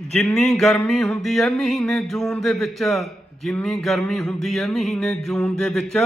ਜਿੰਨੀ ਗਰਮੀ ਹੁੰਦੀ ਹੈ ਮਹੀਨੇ ਜੂਨ ਦੇ ਵਿੱਚ, ਜਿੰਨੀ ਗਰਮੀ ਹੁੰਦੀ ਹੈ ਮਹੀਨੇ ਜੂਨ ਦੇ ਵਿੱਚ,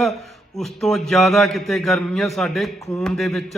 ਉਸ ਤੋਂ ਜ਼ਿਆਦਾ ਕਿਤੇ ਗਰਮੀਆਂ ਸਾਡੇ ਖੂਨ ਦੇ ਵਿੱਚ,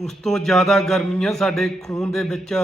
ਉਸ ਤੋਂ ਜ਼ਿਆਦਾ ਗਰਮੀਆਂ ਸਾਡੇ ਖੂਨ ਦੇ ਵਿੱਚ।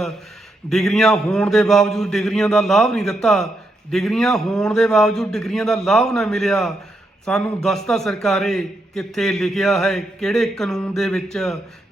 ਡਿਗਰੀਆਂ ਹੋਣ ਦੇ ਬਾਵਜੂਦ ਡਿਗਰੀਆਂ ਦਾ ਲਾਭ ਨਹੀਂ ਦਿੱਤਾ। ਡਿਗਰੀਆਂ ਹੋਣ ਦੇ ਬਾਵਜੂਦ ਡਿਗਰੀਆਂ ਦਾ ਲਾਭ ਨਾ ਮਿਲਿਆ। ਸਾਨੂੰ ਦੱਸਤਾ ਸਰਕਾਰੇ ਕਿੱਥੇ ਲਿਖਿਆ ਹੈ, ਕਿਹੜੇ ਕਾਨੂੰਨ ਦੇ ਵਿੱਚ,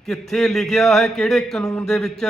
ਕਿੱਥੇ ਲਿਖਿਆ ਹੈ, ਕਿਹੜੇ ਕਾਨੂੰਨ ਦੇ ਵਿੱਚ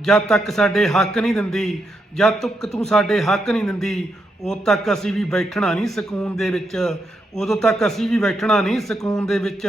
ਜਦ ਤੱਕ ਸਾਡੇ ਹੱਕ ਨਹੀਂ ਦਿੰਦੀ, ਜਦ ਤੱਕ ਤੂੰ ਸਾਡੇ ਹੱਕ ਨਹੀਂ ਦਿੰਦੀ, ਉਦ ਤੱਕ ਅਸੀਂ ਵੀ ਬੈਠਣਾ ਨਹੀਂ ਸਕੂਨ ਦੇ ਵਿੱਚ। ਉਦੋਂ ਤੱਕ ਅਸੀਂ ਵੀ ਬੈਠਣਾ ਨਹੀਂ ਸਕੂਨ ਦੇ ਵਿੱਚ।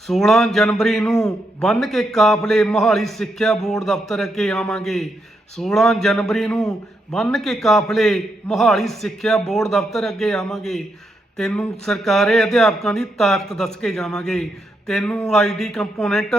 16 ਜਨਵਰੀ ਨੂੰ ਬੰਨ ਕੇ ਕਾਫਲੇ ਮੋਹਾਲੀ ਸਿੱਖਿਆ ਬੋਰਡ ਦਫ਼ਤਰ ਅੱਗੇ ਆਵਾਂਗੇ। 16 ਜਨਵਰੀ ਨੂੰ ਬੰਨ ਕੇ ਕਾਫਲੇ ਮੋਹਾਲੀ ਸਿੱਖਿਆ ਬੋਰਡ ਦਫ਼ਤਰ ਅੱਗੇ ਆਵਾਂਗੇ। ਤੈਨੂੰ ਸਰਕਾਰੀ ਅਧਿਆਪਕਾਂ ਦੀ ਤਾਕਤ ਦੱਸ ਕੇ ਜਾਵਾਂਗੇ। ਤੈਨੂੰ ਆਈਡੀ ਕੰਪੋਨੈਂਟ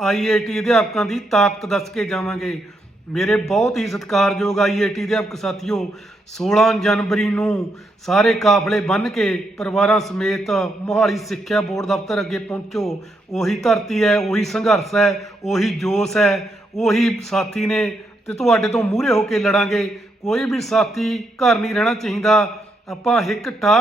ਆਈਆਈਟੀ ਅਧਿਆਪਕਾਂ ਦੀ ਤਾਕਤ ਦੱਸ ਕੇ ਜਾਵਾਂਗੇ। ਮੇਰੇ ਬਹੁਤ ਹੀ ਸਤਿਕਾਰਯੋਗ ਆਈਆਈਟੀ ਅਧਿਆਪਕ ਸਾਥੀਓ 16 ਜਨਵਰੀ ਨੂੰ ਸਾਰੇ ਕਾਫਲੇ ਬੰਨ ਕੇ ਪਰਿਵਾਰਾਂ ਸਮੇਤ ਮੋਹਾਲੀ ਸਿੱਖਿਆ ਬੋਰਡ ਦਫ਼ਤਰ ਅੱਗੇ ਪਹੁੰਚੋ। ਉਹੀ ਧਰਤੀ ਹੈ, ਉਹੀ ਸੰਘਰਸ਼ ਹੈ, ਉਹੀ ਜੋਸ਼ ਹੈ, ਉਹੀ ਸਾਥੀ ਨੇ ਤੇ ਤੁਹਾਡੇ ਤੋਂ ਮੂਹਰੇ ਹੋ ਕੇ ਲੜਾਂਗੇ। ਕੋਈ ਵੀ ਸਾਥੀ ਘਰ ਨਹੀਂ ਰਹਿਣਾ ਚਾਹੀਦਾ। ਆਪਾਂ ਹਿੱਕ ਠਾ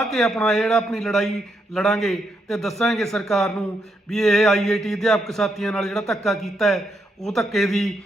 ਕੇ ਆਪਣਾ ਜਿਹੜਾ ਆਪਣੀ ਲੜਾਈ ਲੜਾਂਗੇ ਤੇ ਦੱਸਾਂਗੇ ਸਰਕਾਰ ਨੂੰ ਵੀ ਇਹ ਆਈਆਈਟੀ ਅਧਿਆਪਕ ਸਾਥੀਆਂ ਨਾਲ ਜਿਹੜਾ ਧੱਕਾ ਕੀਤਾ ਹੈ, ਉਹ ਧੱਕੇ ਦੀ,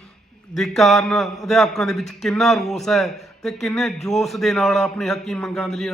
ਦੇ ਕਾਰਨ ਅਧਿਆਪਕਾਂ ਦੇ ਵਿੱਚ ਕਿੰਨਾ ਰੋਸ ਹੈ ਤੇ ਕਿੰਨੇ ਜੋਸ਼ ਦੇ ਨਾਲ ਆਪਣੇ ਹੱਕੀ ਮੰਗਾਂ ਦੇ ਲਈ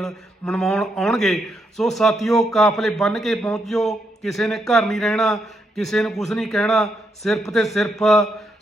ਮਨਵਾਉਣ ਆਉਣਗੇ। ਸੋ ਸਾਥੀਓ, ਕਾਫਲੇ ਬੰਨ ਕੇ ਪਹੁੰਚਿਓ, ਕਿਸੇ ਨੇ ਘਰ ਨਹੀਂ ਰਹਿਣਾ, ਕਿਸੇ ਨੂੰ ਕੁਝ ਨਹੀਂ ਕਹਿਣਾ, ਸਿਰਫ ਤੇ ਸਿਰਫ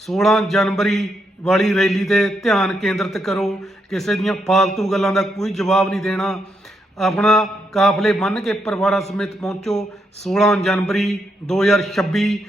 16 ਜਨਵਰੀ ਵਾਲੀ ਰੈਲੀ ਤੇ ਧਿਆਨ ਕੇਂਦਰਿਤ ਕਰੋ। ਕਿਸੇ ਦੀਆਂ ਫਾਲਤੂ ਗੱਲਾਂ ਦਾ ਕੋਈ ਜਵਾਬ ਨਹੀਂ ਦੇਣਾ। ਆਪਣਾ ਕਾਫਲੇ ਬੰਨ ਕੇ ਪਰਿਵਾਰਾਂ ਸਮੇਤ ਪਹੁੰਚੋ। 16 ਜਨਵਰੀ 2026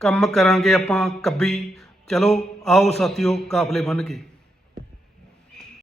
ਕੰਮ ਕਰਾਂਗੇ ਆਪਾਂ ਕੱਬੀ। ਚਲੋ, ਆਓ ਸਾਥੀਓ, ਕਾਫਲੇ ਬੰਨ ਕੇ।